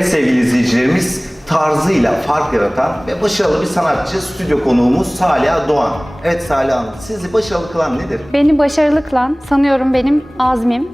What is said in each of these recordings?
Evet sevgili izleyicilerimiz tarzıyla fark yaratan ve başarılı bir sanatçı stüdyo konuğumuz Salih Doğan. Evet Salih Hanım sizi başarılı kılan nedir? Beni başarılı kılan sanıyorum benim azmim.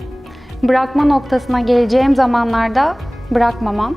Bırakma noktasına geleceğim zamanlarda bırakmamam.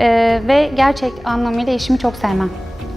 Ee, ve gerçek anlamıyla işimi çok sevmem.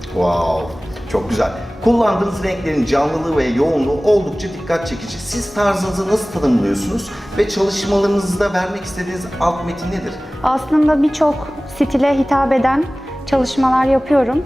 Wow çok güzel. Kullandığınız renklerin canlılığı ve yoğunluğu oldukça dikkat çekici. Siz tarzınızı nasıl tanımlıyorsunuz ve çalışmalarınızda vermek istediğiniz alt metin nedir? Aslında birçok stile hitap eden çalışmalar yapıyorum.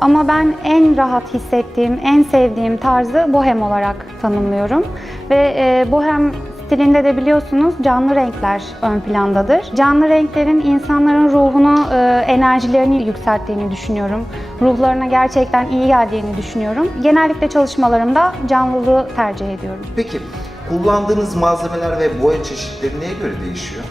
Ama ben en rahat hissettiğim, en sevdiğim tarzı bohem olarak tanımlıyorum. Ve e, bohem stilinde de biliyorsunuz canlı renkler ön plandadır. Canlı renklerin insanların ruhunu, e, enerjilerini yükselttiğini düşünüyorum. Ruhlarına gerçekten iyi geldiğini düşünüyorum. Genellikle çalışmalarımda canlılığı tercih ediyorum. Peki kullandığınız malzemeler ve boya çeşitleri neye göre değişiyor?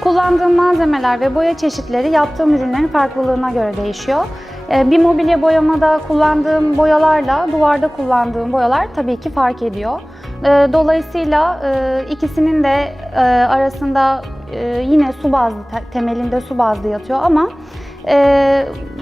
Kullandığım malzemeler ve boya çeşitleri yaptığım ürünlerin farklılığına göre değişiyor. Ee, Bir mobilya boyamada kullandığım boyalarla duvarda kullandığım boyalar tabii ki fark ediyor. Ee, Dolayısıyla e, ikisinin de e, arasında e, yine su bazlı, te- temelinde su bazlı yatıyor ama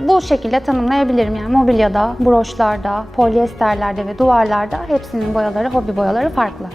bu şekilde tanımlayabilirim. Yani mobilyada, broşlarda, polyesterlerde ve duvarlarda hepsinin boyaları, hobi boyaları farklı.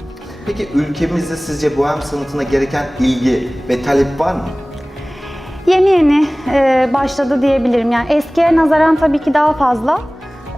Peki ülkemizde sizce bohem sanatına gereken ilgi ve talep var mı? Yeni yeni e, başladı diyebilirim. Yani eskiye nazaran tabii ki daha fazla.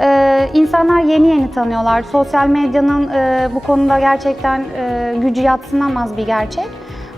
E, insanlar yeni yeni tanıyorlar. Sosyal medyanın e, bu konuda gerçekten e, gücü yatsınamaz bir gerçek.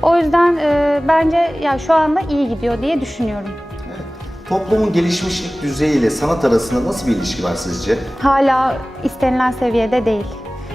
O yüzden e, bence ya şu anda iyi gidiyor diye düşünüyorum. Evet. Toplumun gelişmişlik düzeyi ile sanat arasında nasıl bir ilişki var sizce? Hala istenilen seviyede değil.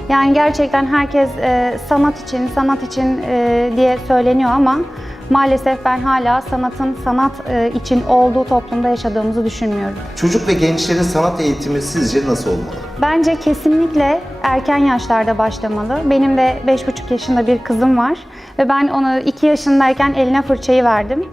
Yani gerçekten herkes e, sanat için, sanat için e, diye söyleniyor ama maalesef ben hala sanatın sanat e, için olduğu toplumda yaşadığımızı düşünmüyorum. Çocuk ve gençlerin sanat eğitimi sizce nasıl olmalı? Bence kesinlikle erken yaşlarda başlamalı. Benim de 5,5 yaşında bir kızım var ve ben onu 2 yaşındayken eline fırçayı verdim.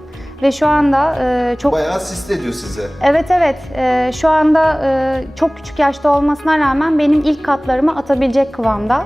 Ve şu anda e, çok Bayağı asist ediyor size. Evet evet. Ee, şu anda e, çok küçük yaşta olmasına rağmen benim ilk katlarımı atabilecek kıvamda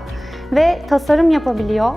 ve tasarım yapabiliyor.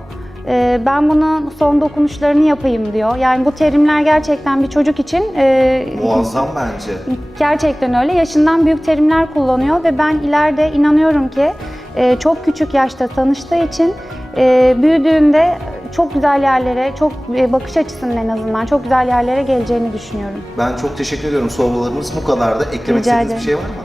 Ee, ben bunun son dokunuşlarını yapayım diyor. Yani bu terimler gerçekten bir çocuk için e, Muazzam bence. gerçekten öyle. Yaşından büyük terimler kullanıyor ve ben ileride inanıyorum ki e, çok küçük yaşta tanıştığı için e, büyüdüğünde çok güzel yerlere, çok e, bakış açısının en azından çok güzel yerlere geleceğini düşünüyorum. Ben çok teşekkür ediyorum. Sorularımız bu kadardı. Eklemek Rica istediğiniz bir ederim. şey var mı?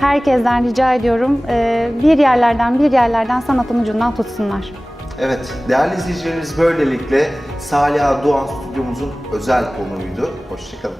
Herkesten rica ediyorum e, bir yerlerden bir yerlerden sanatın ucundan tutsunlar. Evet, değerli izleyicilerimiz böylelikle Salih Doğan stüdyomuzun özel konuğuydu. Hoşçakalın.